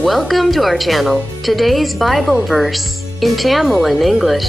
Welcome to our channel. Today's Bible verse in Tamil and English.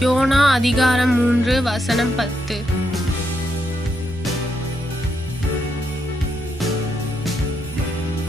யோனா அதிகாரம் மூன்று வசனம் பத்து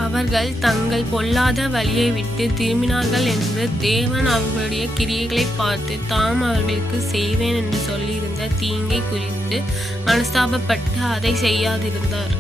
அவர்கள் தங்கள் பொல்லாத வழியை விட்டு திரும்பினார்கள் என்று தேவன் அவர்களுடைய கிரியைகளை பார்த்து தாம் அவர்களுக்கு செய்வேன் என்று சொல்லியிருந்த தீங்கை குறித்து மனஸ்தாபப்பட்டு அதை செய்யாதிருந்தார்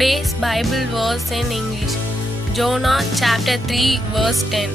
Today's Bible verse in English Jonah chapter 3 verse 10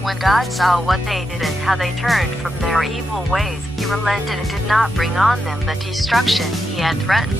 When God saw what they did and how they turned from their evil ways, he relented and did not bring on them the destruction he had threatened.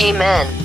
Amen.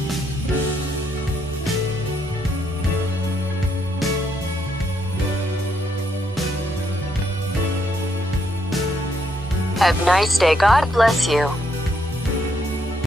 Have a nice day. God bless you.